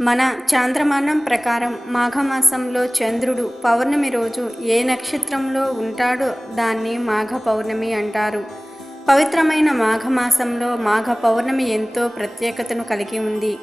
మన చాంద్రమానం ప్రకారం మాఘమాసంలో చంద్రుడు పౌర్ణమి రోజు ఏ నక్షత్రంలో ఉంటాడో దాన్ని మాఘ పౌర్ణమి అంటారు. పవిత్రమైన మాఘమాసంలో మాఘ పౌర్ణమి ఎంతో ప్రత్యేకతను కలిగి ఉంది.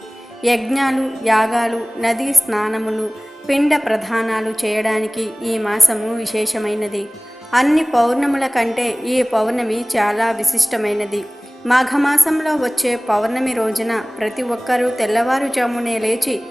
యజ్ఞాలు యాగాలు నదీ స్నానములు పిండ ప్రధానాలు చేయడానికి ఈ మాసము విశేషమైనది. అన్ని పౌర్ణముల కంటే ఈ పౌర్ణమి చాలా విశిష్టమైనది. మాఘమాసంలో వచ్చే పౌర్ణమి రోజున ప్రతి ఒక్కరూ తెల్లవారుజామునే లేచి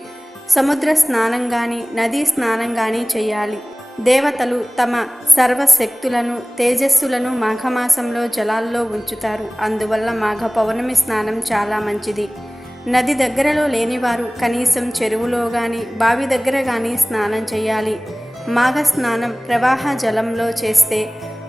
సముద్ర స్నానం కానీ నదీ స్నానం కానీ చేయాలి. దేవతలు తమ సర్వశక్తులను తేజస్సులను మాఘమాసంలో జలాల్లో ఉంచుతారు. అందువల్ల మాఘ పౌర్ణమి స్నానం చాలా మంచిది. నది దగ్గరలో లేనివారు కనీసం చెరువులో కానీ బావి దగ్గర కానీ స్నానం చేయాలి. మాఘ స్నానం ప్రవాహ జలంలో చేస్తే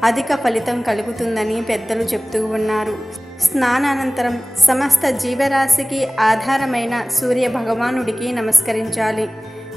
అధిక ఫలితం కలుగుతుందని పెద్దలు చెప్తూ ఉన్నారు. స్నానానంతరం సమస్త జీవరాశికి ఆధారమైన సూర్య భగవానుడికి నమస్కరించాలి.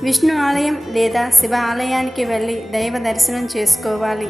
విష్ణు ఆలయం లేదా శివ ఆలయానికి వెళ్ళి దైవ దర్శనం చేసుకోవాలి.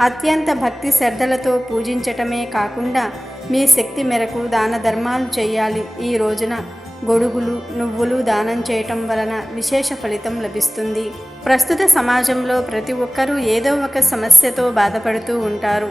అత్యంత భక్తి శ్రద్ధలతో పూజించటమే కాకుండా మీ శక్తి మేరకు దాన ధర్మాలు చేయాలి ఈ రోజున. గొడుగులు నువ్వులు దానం చేయటం వలన విశేష ఫలితం లభిస్తుంది. ప్రస్తుత సమాజంలో ప్రతి ఒక్కరూ ఏదో ఒక సమస్యతో బాధపడుతూ ఉంటారు.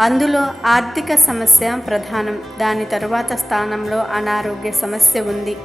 అందులో ఆర్థిక సమస్య ప్రధానం. దాని తరువాత స్థానంలో అనారోగ్య సమస్య ఉంది.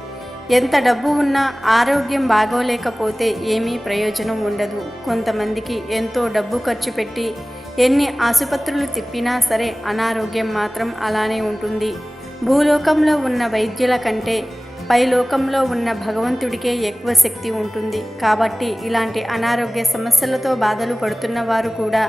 ఎంత డబ్బు ఉన్నా ఆరోగ్యం బాగోలేకపోతే ఏమీ ప్రయోజనం ఉండదు. కొంతమందికి ఎంతో డబ్బు ఖర్చు పెట్టి ఎన్ని ఆసుపత్రులు తిప్పినా సరే అనారోగ్యం మాత్రం అలానే ఉంటుంది. భూలోకంలో ఉన్న వైద్యుల కంటే పైలోకంలో ఉన్న భగవంతుడికే ఎక్కువ శక్తి ఉంటుంది. కాబట్టి ఇలాంటి అనారోగ్య సమస్యలతో బాధలు పడుతున్న వారు కూడా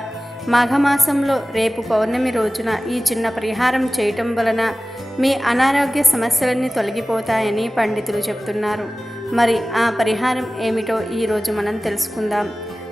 మాఘమాసంలో రేపు పౌర్ణమి రోజున ఈ చిన్న పరిహారం చేయటం వలన మీ అనారోగ్య సమస్యలన్నీ తొలగిపోతాయని పండితులు చెప్తున్నారు. మరి ఆ పరిహారం ఏమిటో ఈరోజు మనం తెలుసుకుందాం.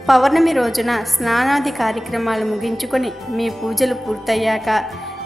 పౌర్ణమి రోజున స్నానాది కార్యక్రమాలు ముగించుకొని మీ పూజలు పూర్తయ్యాక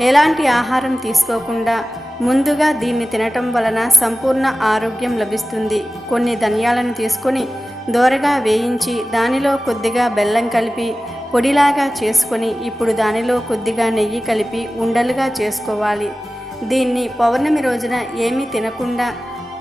ఎలాంటి ఆహారం తీసుకోకుండా ముందుగా దీన్ని తినటం వలన సంపూర్ణ ఆరోగ్యం లభిస్తుంది. కొన్ని ధనియాలను తీసుకొని దోరగా వేయించి దానిలో కొద్దిగా బెల్లం కలిపి పొడిలాగా చేసుకొని ఇప్పుడు దానిలో కొద్దిగా నెయ్యి కలిపి ఉండలుగా చేసుకోవాలి. దీన్ని పౌర్ణమి రోజున ఏమీ తినకుండా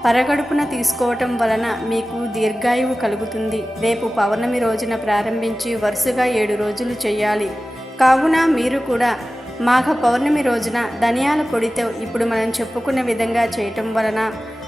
పరగడుపున తీసుకోవటం వలన మీకు దీర్ఘాయువు కలుగుతుంది. రేపు పౌర్ణమి రోజున ప్రారంభించి వరుసగా ఏడు రోజులు చేయాలి. కావున మీరు కూడా మాఘ పౌర్ణమి రోజున ధనియాల పొడితో ఇప్పుడు మనం చెప్పుకున్న విధంగా చేయటం వలన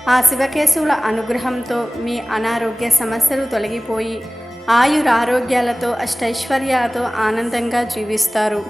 ఆ శివకేశవుల అనుగ్రహంతో మీ అనారోగ్య సమస్యలు తొలగిపోయి ఆయురారోగ్యాలతో అష్టైశ్వర్యాలతో ఆనందంగా జీవిస్తారు.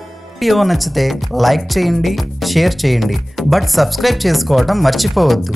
వీడియో నచ్చితే లైక్ చేయండి షేర్ చేయండి బట్ సబ్స్క్రైబ్ చేసుకోవడం మర్చిపోవద్దు.